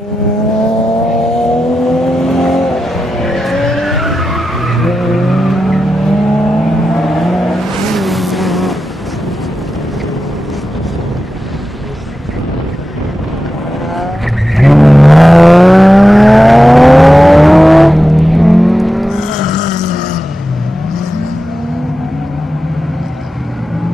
Oh.